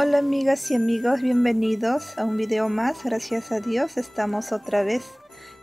Hola amigas y amigos, bienvenidos a un video más. Gracias a Dios estamos otra vez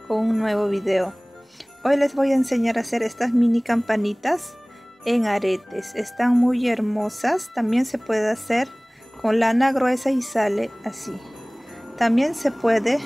con un nuevo video. Hoy les voy a enseñar a hacer estas mini campanitas en aretes. Están muy hermosas. También se puede hacer con lana gruesa y sale así. También se puede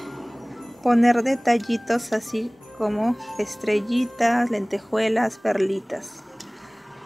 poner detallitos así como estrellitas, lentejuelas, perlitas.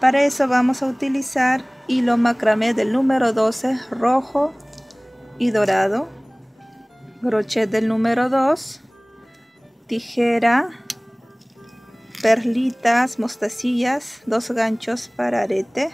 Para eso vamos a utilizar hilo macramé del número 12 rojo y dorado, crochet del número 2, tijera, perlitas, mostacillas, dos ganchos para arete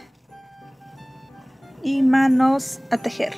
y manos a tejer.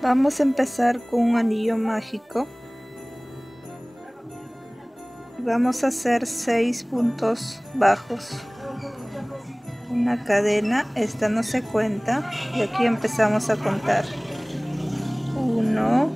Vamos a empezar con un anillo mágico. Vamos a hacer seis puntos bajos una cadena esta no se cuenta y aquí empezamos a contar. 1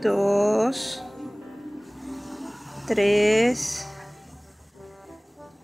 2 3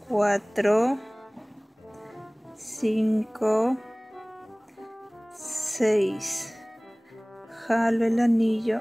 4 5 6 jalo el anillo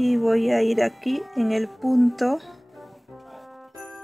y voy a ir aquí en el punto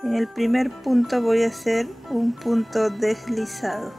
en el primer punto voy a hacer un punto deslizado.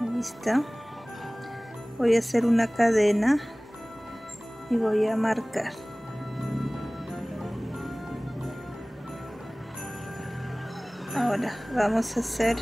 Ahí está. Voy a hacer una cadena y voy a marcar. Ahora vamos a hacer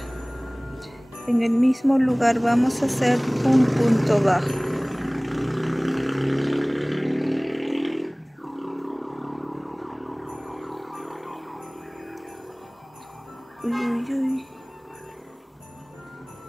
en el mismo lugar vamos a hacer un punto bajo.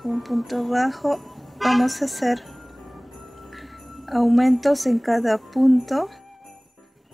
Un punto bajo. Vamos a hacer aumentos en cada punto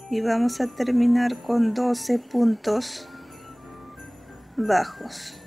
y vamos a terminar con 12 puntos bajos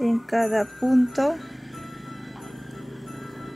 en cada punto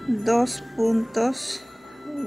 dos puntos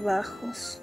bajos.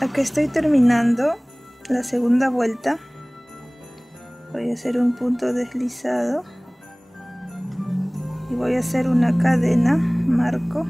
Aquí estoy terminando la segunda vuelta. Voy a hacer un punto deslizado y voy a hacer una cadena marco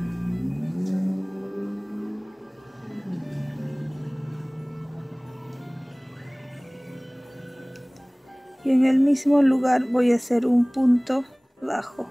y en el mismo lugar voy a hacer un punto bajo.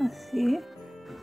Así.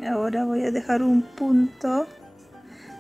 Ahora voy a dejar un punto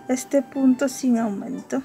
este punto sin aumento.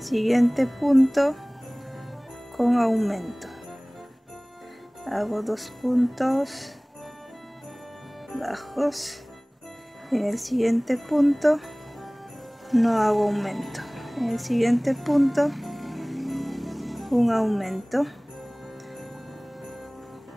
Siguiente punto con aumento. Hago dos puntos bajos. En el siguiente punto no hago aumento en el siguiente punto un aumento.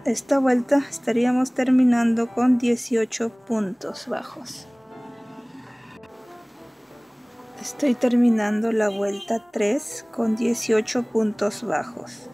Esta vuelta estaríamos terminando con 18 puntos bajos. Estoy terminando la vuelta 3 con 18 puntos bajos.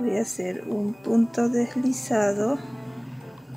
Voy a hacer un punto deslizado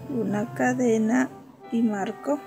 una cadena y marco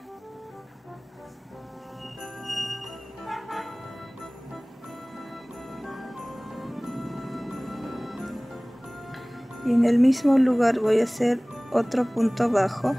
y en el mismo lugar voy a hacer otro punto bajo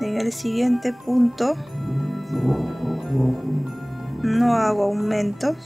en el siguiente punto no hago aumentos.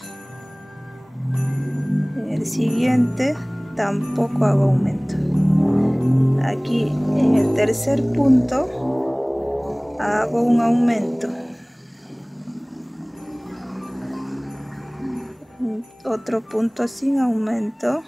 En el siguiente tampoco hago aumentos. Aquí en el tercer punto hago un aumento otro punto sin aumento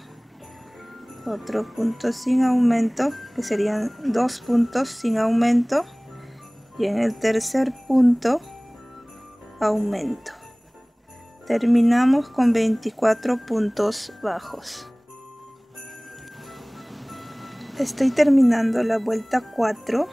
otro punto sin aumento que serían dos puntos sin aumento y en el tercer punto aumento. Terminamos con 24 puntos bajos. Estoy terminando la vuelta 4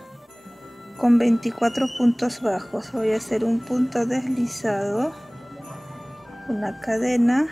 con 24 puntos bajos. Voy a hacer un punto deslizado una cadena.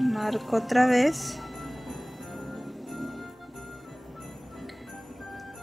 Marco otra vez.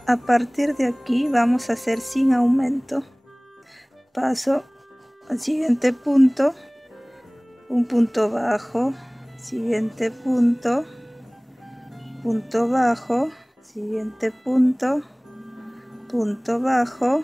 A partir de aquí vamos a hacer sin aumento. Paso al siguiente punto. Un punto bajo. Siguiente punto. Punto bajo. Siguiente punto. Punto bajo.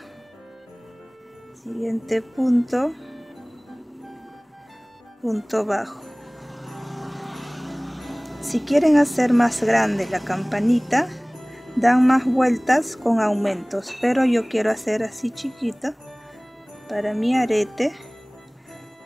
Siguiente punto punto bajo. Si quieren hacer más grande la campanita dan más vueltas con aumentos pero yo quiero hacer así chiquita para mi arete.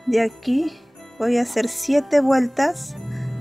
De aquí voy a hacer 7 vueltas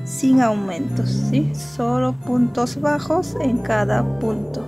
sin aumentos ¿sí? solo puntos bajos en cada punto.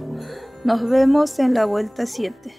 Nos vemos en la vuelta 7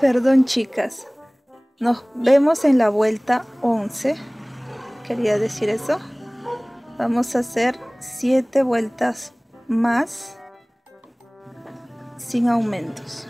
perdón chicas nos vemos en la vuelta 11 quería decir eso. Vamos a hacer 7 vueltas más sin aumentos.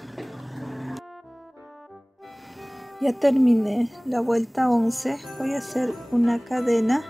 Ya terminé la vuelta 11 voy a hacer una cadena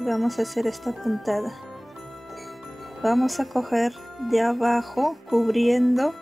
y vamos a hacer esta puntada. Vamos a coger de abajo cubriendo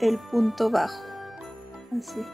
el punto bajo. Así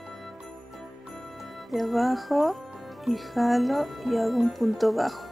de abajo y jalo y hago un punto bajo.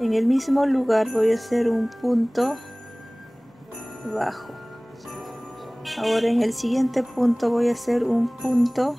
En el mismo lugar voy a hacer un punto bajo. Ahora en el siguiente punto voy a hacer un punto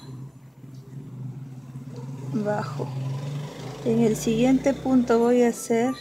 bajo. En el siguiente punto voy a hacer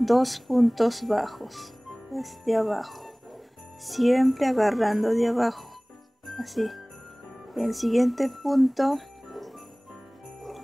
dos puntos bajos desde abajo. Siempre agarrando de abajo así. En el siguiente punto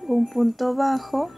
un punto bajo.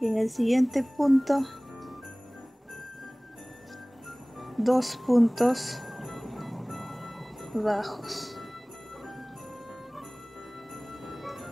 Y en el siguiente punto dos puntos bajos.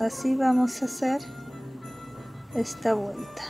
Así vamos a hacer esta vuelta.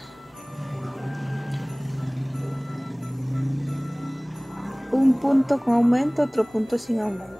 Un punto con aumento otro punto sin aumento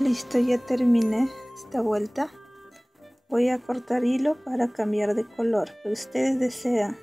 listo ya terminé esta vuelta. Voy a cortar hilo para cambiar de color. Si ustedes desean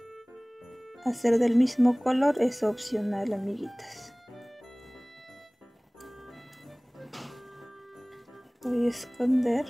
hacer del mismo color es opcional amiguitas. Voy a esconder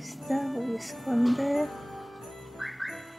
está voy a esconder.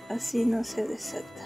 Así no se desata.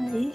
Ahí.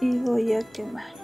Y voy a quemar.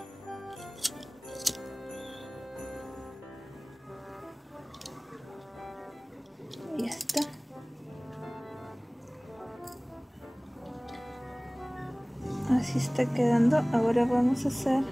Así está quedando. Ahora vamos a hacer.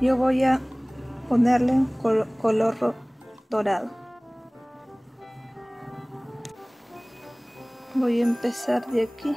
Yo voy a ponerle un color dorado voy a empezar de aquí.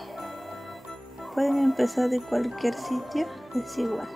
Pueden empezar de cualquier sitio es igual.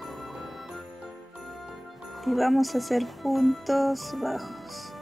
Y vamos a hacer puntos bajos.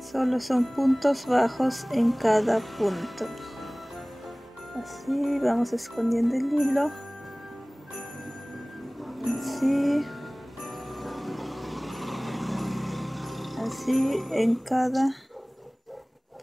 Solo son puntos bajos en cada punto. Así vamos escondiendo el hilo. Así así en cada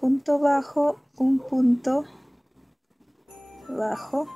punto bajo un punto bajo.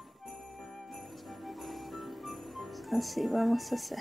Así vamos a hacer.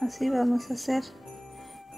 Así vamos a hacer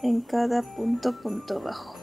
en cada punto punto bajo.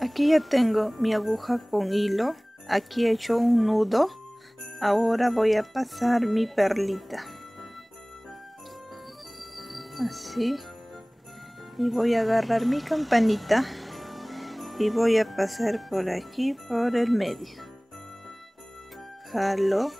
Aquí ya tengo mi aguja con hilo. Aquí he hecho un nudo. Ahora voy a pasar mi perlita así. Y voy a agarrar mi campanita y voy a pasar por aquí por el medio. Jalo.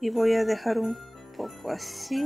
Y voy a dejar un poco así.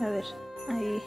A ver ahí.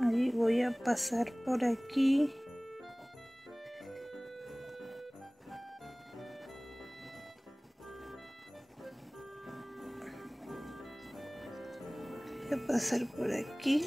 Ahí voy a pasar por aquí pasar por aquí.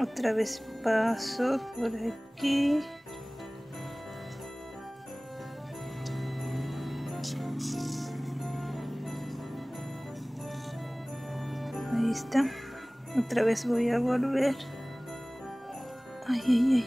Otra vez paso por aquí. Ahí está. Otra vez voy a volver. Ay ay ay.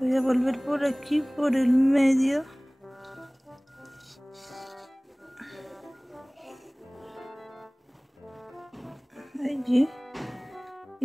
Voy a volver por aquí por el medio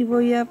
y voy a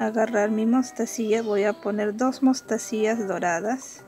agarrar mi mostacilla voy a poner dos mostacillas doradas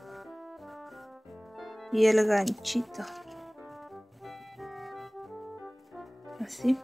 y el ganchito. Así.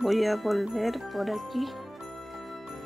Voy a volver por aquí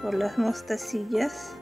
por las mostacillas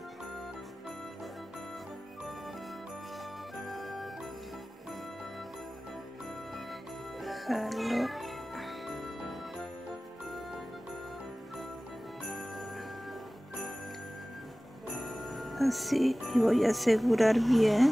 así y voy a asegurar bien.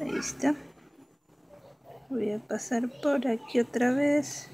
Ahí está. Voy a pasar por aquí otra vez.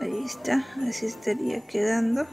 Ahí está así estaría quedando.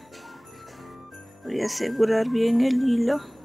Voy a asegurar bien el hilo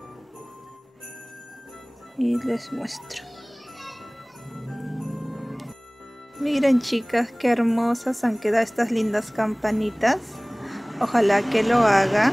les muestro. Miren chicas qué hermosas han quedado estas lindas campanitas. Ojalá que lo hagan.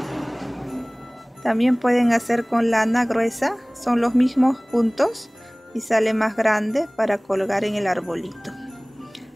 También pueden hacer con lana gruesa. Son los mismos puntos y sale más grande para colgar en el arbolito.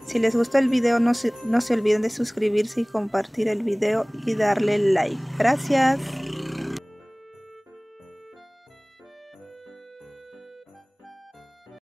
Si les gustó el video no se, no se olviden de suscribirse y compartir el video y darle like. Gracias